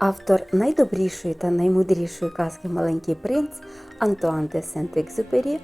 Автор найдобрішої та наймудрішої казки Маленький принц Антуан де Сент-Екзюпері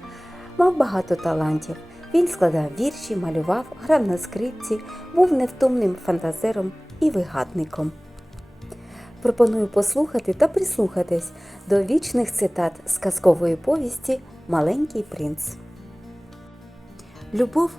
мав багато талантів. Він складав вірші, малював, грав на скрипці, був невтомним фантазером і вигадником. Пропоную послухати та прислухатись до вічних цитат з казкової повісті Маленький принц. Любов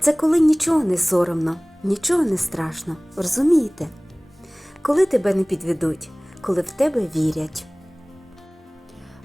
це коли нічого не соромно, нічого не страшно. Розумієте? Коли тебе не підведуть, коли в тебе вірять.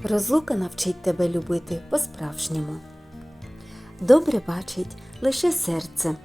Розлука навчить тебе любити по-справжньому. Добре бачить лише серце.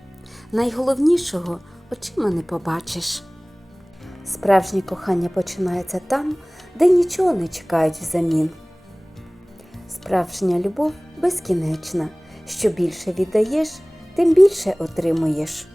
Найголовнішого очима не побачиш. Справжнє кохання починається там, де нічого не чекають взамін. Справжня любов безкінечна. Що більше віддаєш, тим більше отримуєш.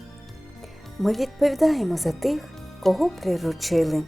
Ми відповідаємо за тих, кого приручили.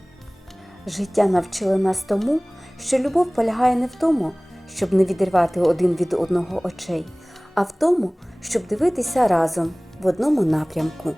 Життя навчило нас тому, що любов полягає не в тому, щоб не відривати один від одного очей, а в тому, щоб дивитися разом в одному напрямку.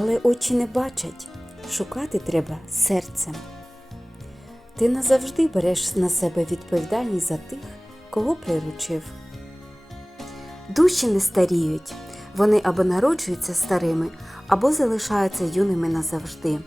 Але очі не бачать, шукати треба серцем. Ти назавжди береш на себе відповідальність за тих, кого приручив. Душі не старіють, вони або народжуються старими, або залишаються юними назавжди.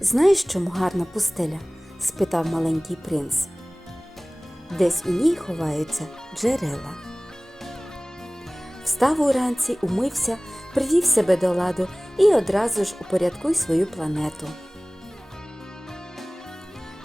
Знаєш, чому гарна пустеля? спитав маленький принц. Десь у ній ховаються джерела. Встав уранці, умився, привів себе до ладу і одразу ж упорядкуй свою планету.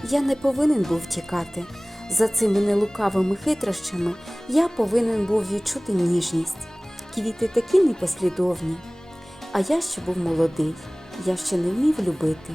Я не повинен був тікати. За цими нелукавими хитрощами я повинен був відчути ніжність. Квіти такі непослідовні. А я ще був молодий, я ще не вмів любити.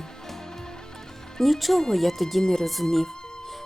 Нічого я тоді не розумів.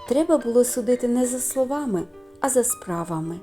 Треба було судити не за словами, а за справами.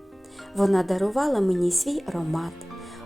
Вона дарувала мені свій аромат,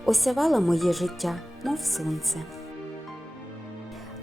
осявала моє життя, мов сонце.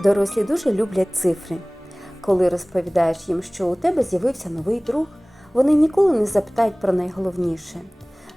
Дорослі дуже люблять цифри. Коли розповідаєш їм, що у тебе з'явився новий друг, вони ніколи не запитають про найголовніше.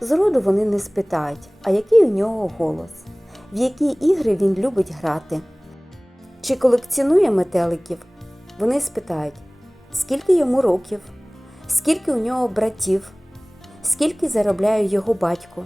Зроду вони не спитають, а який у нього голос, в які ігри він любить грати. Чи колекціонує метеликів? Вони спитають, скільки йому років, скільки у нього братів, скільки заробляє його батько.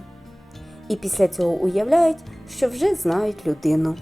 І після цього уявляють, що вже знають людину.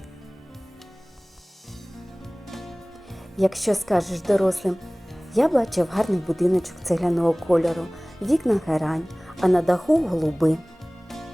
Якщо скажеш дорослим, я бачив гарний будиночок цегляного кольору, вікна герань, а на даху голуби.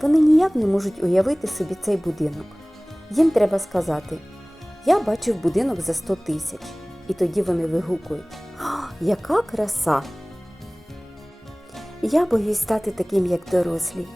Вони ніяк не можуть уявити собі цей будинок. Їм треба сказати: Я бачив будинок за 100 тисяч. І тоді вони вигукують: «А, Яка краса! Я боюсь стати таким, як дорослі,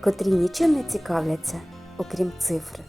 котрі нічим не цікавляться, окрім цифр.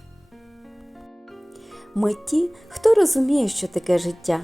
Ми ті, хто розуміє, що таке життя.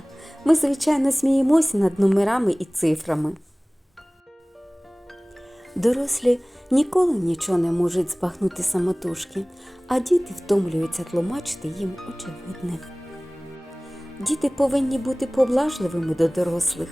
Ми, звичайно, сміємося над номерами і цифрами. Дорослі ніколи нічого не можуть збагнути самотужки, а діти втомлюються тлумачити їм очевидне. Діти повинні бути поблажливими до дорослих.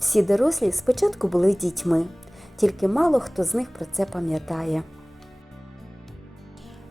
Всі дорослі спочатку були дітьми, тільки мало хто з них про це пам'ятає.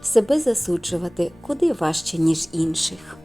Себе засуджувати куди важче, ніж інших.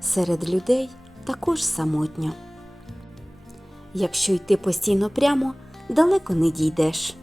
Серед людей також самотньо. Якщо йти постійно прямо, далеко не дійдеш.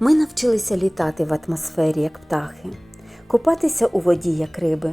Ми навчилися літати в атмосфері, як птахи, купатися у воді, як риби.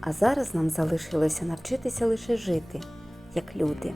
А зараз нам залишилося навчитися лише жити, як люди.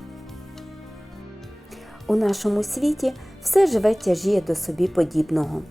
У нашому світі все живе тяжіє до собі подібного.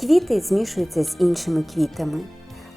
Квіти змішуються з іншими квітами,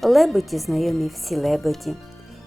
лебеді знайомі всі лебеді,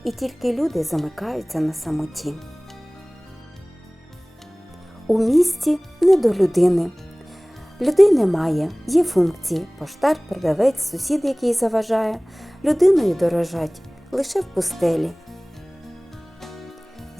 і тільки люди замикаються на самоті. У місті не до людини. Людей немає, є функції поштар, продавець, сусід, який заважає. Людиною дорожать лише в пустелі.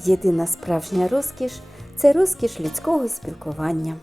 Єдина справжня розкіш це розкіш людського спілкування.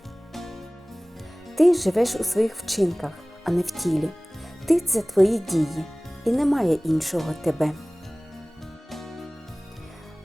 Ти живеш у своїх вчинках, а не в тілі. Ти це твої дії, і немає іншого тебе.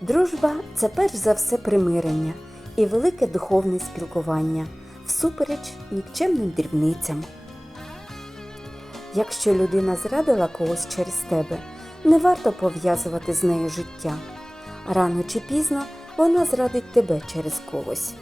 Дружба це перш за все примирення і велике духовне спілкування всупереч нікчемним дрібницям. Якщо людина зрадила когось через тебе, не варто пов'язувати з нею життя. Рано чи пізно вона зрадить тебе через когось.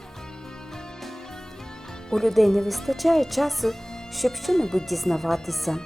У людей не вистачає часу, щоб щонебудь дізнаватися.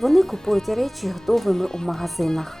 Вони купують речі готовими у магазинах.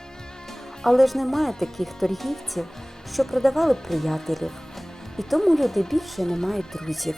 Але ж немає таких торгівців, що продавали приятелів, і тому люди більше не мають друзів.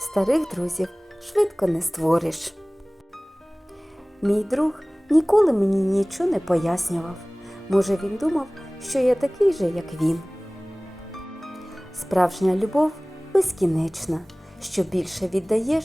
Старих друзів швидко не створиш. Мій друг ніколи мені нічого не пояснював. Може, він думав, що я такий же, як він. Справжня любов безкінечна. Що більше віддаєш,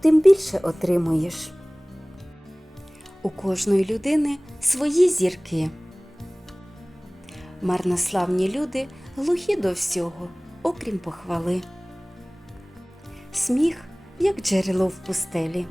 тим більше отримуєш. У кожної людини свої зірки. Марнославні люди глухі до всього, окрім похвали. Сміх, як джерело в пустелі.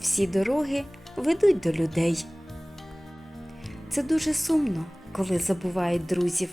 Всі дороги ведуть до людей. Це дуже сумно, коли забувають друзів.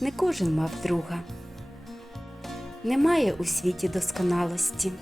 Не кожен мав друга. Немає у світі досконалості.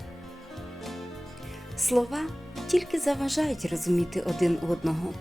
Слова тільки заважають розуміти один одного.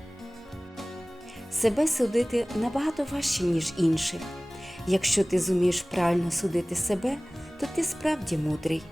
Себе судити набагато важче, ніж інших. Якщо ти зумієш правильно судити себе, то ти справді мудрий.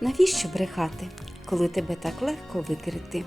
Навіщо брехати, коли тебе так легко викрити?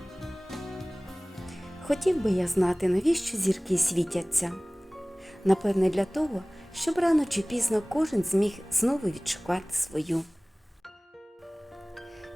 Хотів би я знати, навіщо зірки світяться. Напевне, для того, щоб рано чи пізно кожен зміг знову відшукати свою.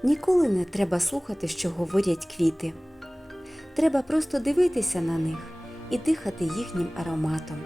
Ніколи не треба слухати, що говорять квіти. Треба просто дивитися на них і дихати їхнім ароматом.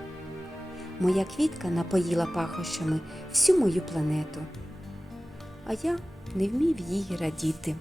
Моя квітка напоїла пахощами всю мою планету, а я не вмів їй радіти.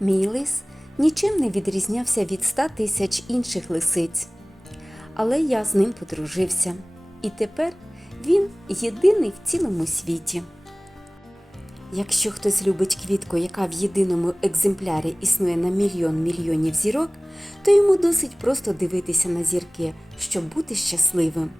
Мій лис нічим не відрізнявся від ста тисяч інших лисиць, але я з ним подружився, і тепер він єдиний в цілому світі. Якщо хтось любить квітку, яка в єдиному екземплярі існує на мільйон мільйонів зірок, то йому досить просто дивитися на зірки, щоб бути щасливим.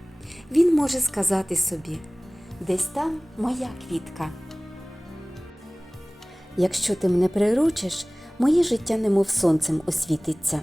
Він може сказати собі десь там моя квітка. Якщо ти мене приручиш, моє життя немов сонцем освітиться.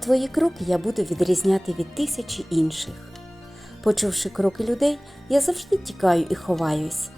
Твої кроки я буду відрізняти від тисячі інших. Почувши кроки людей, я завжди тікаю і ховаюсь.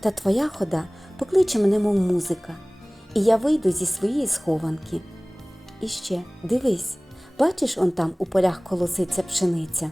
Та твоя хода покличе мене, мов музика, і я вийду зі своєї схованки. І ще дивись, бачиш, он там у полях колоситься пшениця.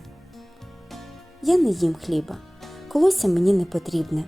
Я не їм хліба, колося мені не потрібне.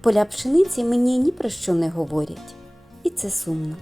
Поля пшениці мені ні про що не говорять, і це сумно.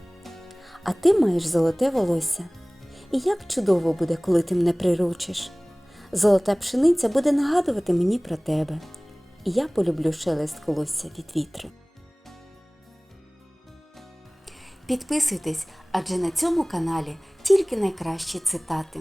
А ти маєш золоте волосся. І як чудово буде, коли ти мене приручиш. Золота пшениця буде нагадувати мені про тебе і я полюблю шелест колосся від вітру. Підписуйтесь, адже на цьому каналі тільки найкращі цитати.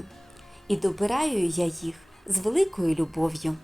І добираю я їх з великою любов'ю.